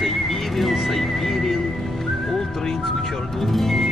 Siberian, Siberian, all trains which are going